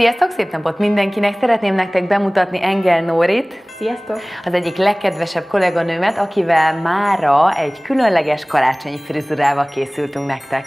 Sziasztok, szép napot mindenkinek! Szeretném nektek bemutatni Engel Nórit, Sziasztok! az egyik legkedvesebb kolléganőmet, akivel mára egy különleges karácsonyi frizurával készültünk nektek.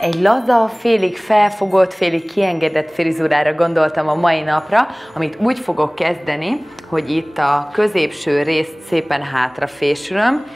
Egy laza, félig felfogott, félig kiengedett frizurára gondoltam a mai napra, amit úgy fogok kezdeni, hogy itt a középső részt szépen hátra fésülöm,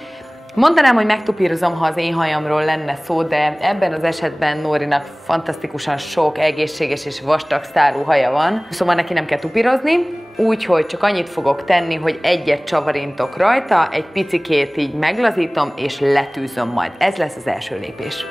Mondanám, hogy megtupírozom, ha az én hajamról lenne szó, de ebben az esetben Nórinak fantasztikusan sok egészséges és vastag szárú haja van, szóval neki nem kell tupírozni, úgyhogy csak annyit fogok tenni, hogy egyet csavarintok rajta, egy picikét így meglazítom és letűzöm majd. Ez lesz az első lépés.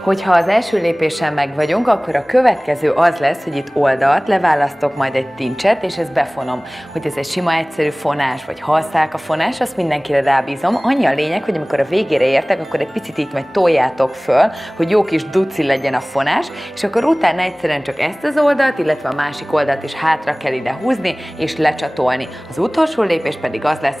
Hogyha az első lépésen meg vagyunk, akkor a következő az lesz, hogy itt oldalt leválasztok majd egy tincset, és ezt befonom. Hogy ez egy sima, egyszerű fonás, vagy halszálka fonás, azt mindenkire rábízom. Annyi a lényeg, hogy amikor a végére értek, akkor egy picit így majd toljátok föl, hogy jó kis duci legyen a fonás, és akkor utána egyszerűen csak ezt az oldalt, illetve a másik oldalt is hátra kell ide húzni, és lecsatolni. Az utolsó lépés pedig az lesz,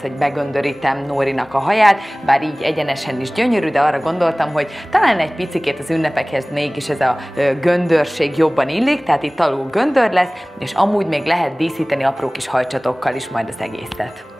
hogy begöndörítem Nórinak a haját, bár így egyenesen is gyönyörű, de arra gondoltam, hogy talán egy picikét az ünnepekhez mégis ez a göndörség jobban illik, tehát itt alul göndör lesz, és amúgy még lehet díszíteni apró kis hajcsatokkal is majd az egészet.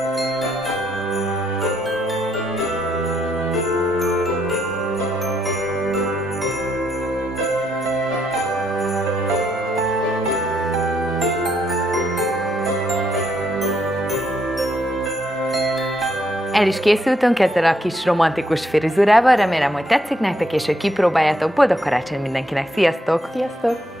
El is készültünk ezzel a kis romantikus frizurával, remélem, hogy tetszik nektek, és hogy kipróbáljátok. Boldog karácsony mindenkinek, sziasztok! Sziasztok!